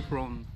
people on